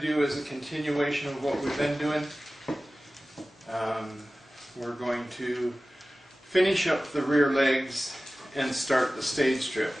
to do is a continuation of what we've been doing. Um, we're going to finish up the rear legs and start the stage strip.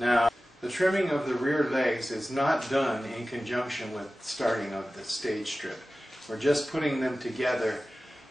Now, the trimming of the rear legs is not done in conjunction with starting of the stage strip. We're just putting them together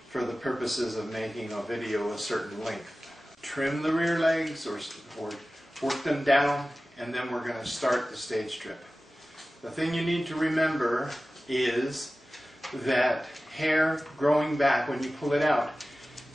for the purposes of making a video a certain length. Trim the rear legs or, or work them down and then we're going to start the stage strip. The thing you need to remember is that hair growing back when you pull it out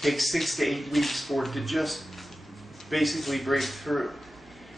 takes six to eight weeks for it to just basically break through.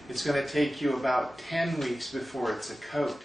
It's going to take you about 10 weeks before it's a coat.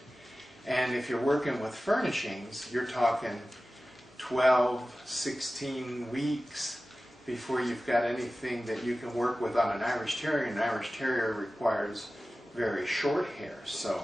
And if you're working with furnishings, you're talking 12, 16 weeks before you've got anything that you can work with on an Irish Terrier. An Irish Terrier requires very short hair. So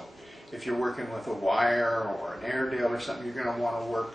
if you're working with a wire or an Airedale or something, you're going to want to work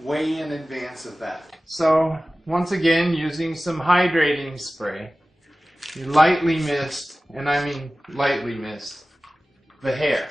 way in advance of that. So once again, using some hydrating spray, you lightly mist, and I mean lightly mist, the hair.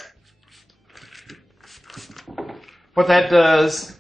What that does,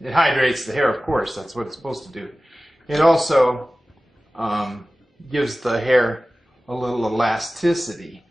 it hydrates the hair, of course, that's what it's supposed to do. It also um, gives the hair a little elasticity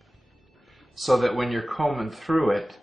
so that when you're combing through it,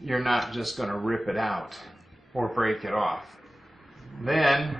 you're not just going to rip it out or break it off. Then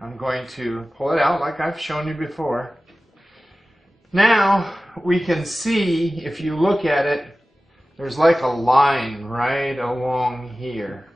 I'm going to pull it out like I've shown you before. Now we can see, if you look at it, there's like a line right along here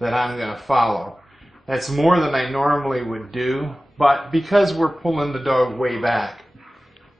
that I'm going to follow. That's more than I normally would do, but because we're pulling the dog way back,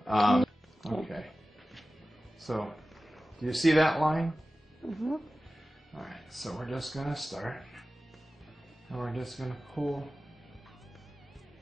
um, okay. So, do you see that line? Mm-hmm. All right, so we're just going to start. And we're just going to pull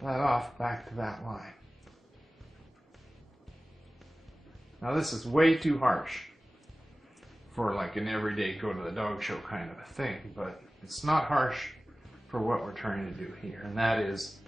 that off back to that line. Now this is way too harsh for like an everyday go to the dog show kind of a thing, but it's not harsh for what we're trying to do here, and that is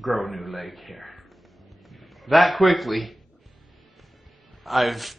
grow new leg hair. That quickly, I've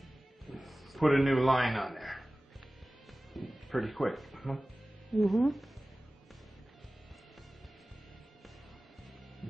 put a new line on there. Pretty quick. huh? Mm-hmm.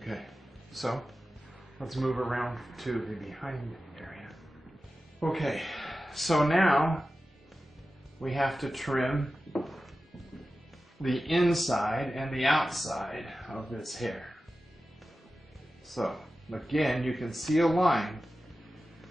Okay, so let's move around to the behind area. Okay, so now we have to trim the inside and the outside of this hair. So again, you can see a line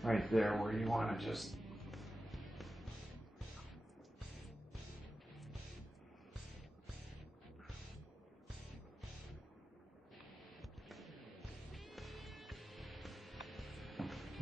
right there where you want to just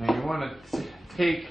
Now you want to take,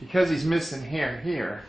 because he's missing hair here,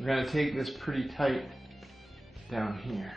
we're going to take this pretty tight down here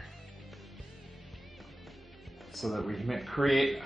so that we can create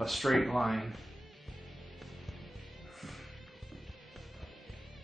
a straight line.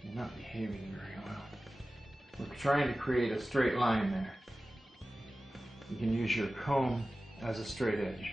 You're not behaving very well. We're trying to create a straight line there. You can use your comb as a straight edge.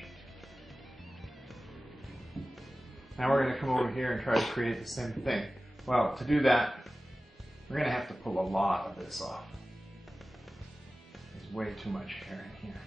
Now we're going to come over here and try to create the same thing. Well, to do that, we're going to have to pull a lot of this off. There's way too much hair in here.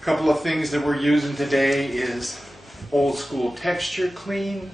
A couple of things that we're using today is old school texture clean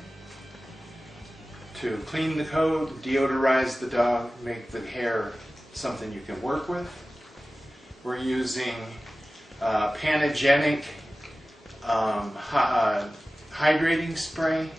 to clean the coat, deodorize the dog, make the hair something you can work with. We're using uh, Panagenic um, uh, hydrating spray.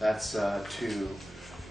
That's uh, to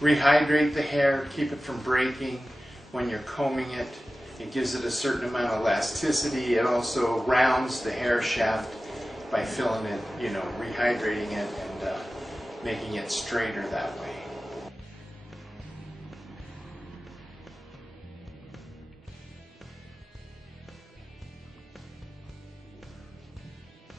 rehydrate the hair, keep it from breaking when you're combing it. It gives it a certain amount of elasticity. It also rounds the hair shaft by filling it, you know, rehydrating it and uh, making it straighter that way.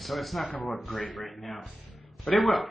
So it's not going to look great right now, but it will.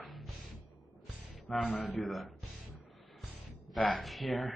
Now I'm going to do the back here.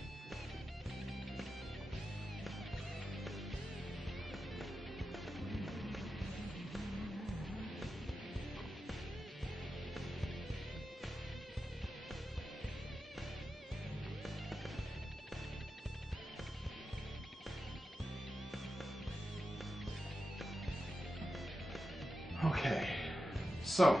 So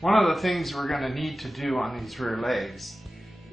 one of the things we're going to need to do on these rear legs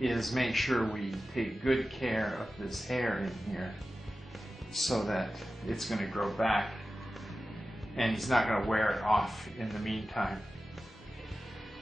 is make sure we take good care of this hair in here so that it's going to grow back and he's not going to wear it off in the meantime.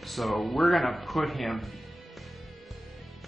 So we're going to put him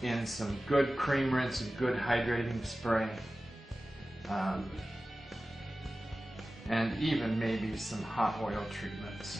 in some good cream rinse and good hydrating spray. Um, and even maybe some hot oil treatments.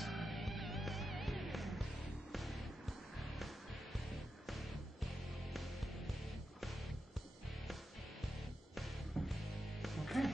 Okay,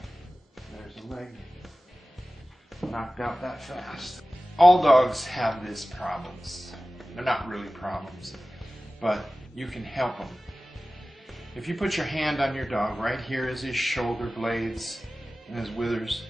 there's a leg knocked out that fast. All dogs have these problems. They're not really problems, but you can help them. If you put your hand on your dog, right here is his shoulder blades and his withers,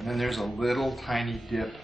and then there's a little tiny dip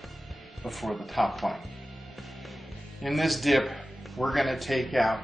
before the top line. In this dip, we're going to take out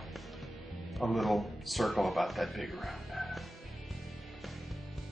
a little circle about that big around.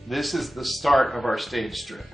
This is the start of our stage strip.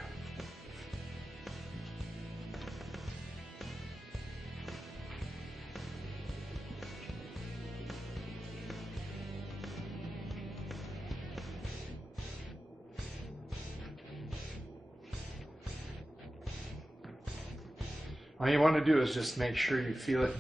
All you want to do is just make sure you feel it,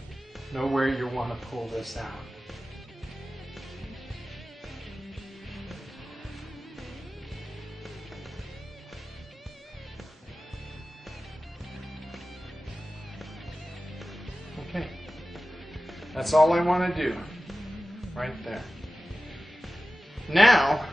know where you want to pull this out. Okay, that's all I want to do, right there. Now,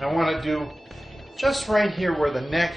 I want to do just right here where the neck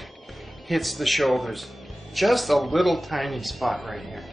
hits the shoulders. Just a little tiny spot right here.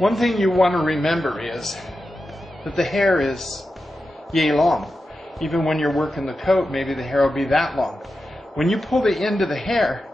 One thing you want to remember is that the hair is yay long. Even when you're working the coat, maybe the hair will be that long. When you pull the end of the hair,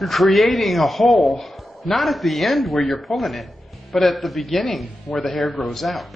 you're creating a hole, not at the end where you're pulling it, but at the beginning where the hair grows out.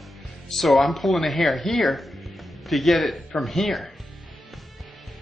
So I'm pulling a hair here to get it from here.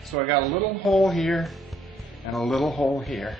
So I got a little hole here and a little hole here.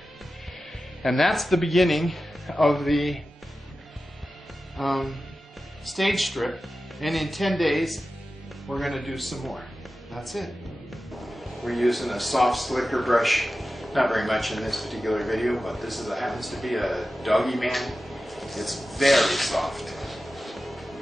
And that's the beginning of the um, stage strip. And in 10 days, we're going to do some more. That's it. We're using a soft slicker brush. Not very much in this particular video, but this is a, happens to be a doggy man. It's very soft.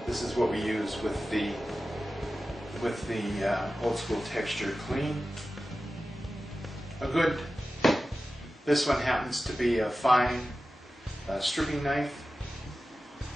This is what we use with the with the uh, old school texture clean. A good. This one happens to be a fine uh, stripping knife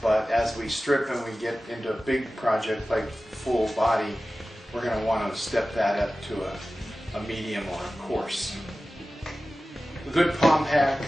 but as we strip and we get into a big project like full body, we're going to want to step that up to a, a medium or a coarse. A good palm pack,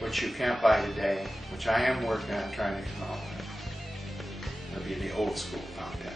which you can't buy today, which I am working on trying to come out with. That'll be the old school palm pack.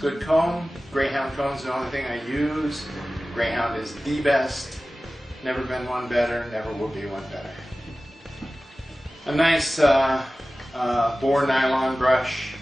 Good comb, Greyhound comb is the only thing I use. Greyhound is the best. Never been one better, never will be one better a nice uh, uh, boar nylon brush.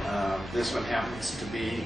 Uh, this one happens to be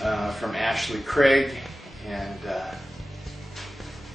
uh, from Ashley Craig, and uh,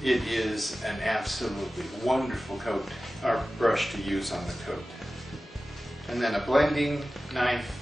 it is an absolutely wonderful coat, or brush to use on the coat. And then a blending knife.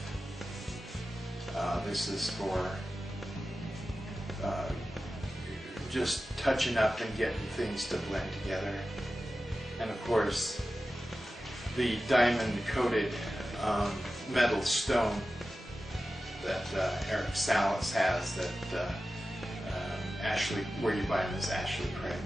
Uh, this is for uh, just touching up and getting things to blend together. And of course, the diamond coated um, metal stone that uh, Eric Salas has that uh, um, Ashley, where you buy them is Ashley Craig.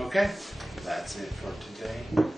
Okay, that's it for today.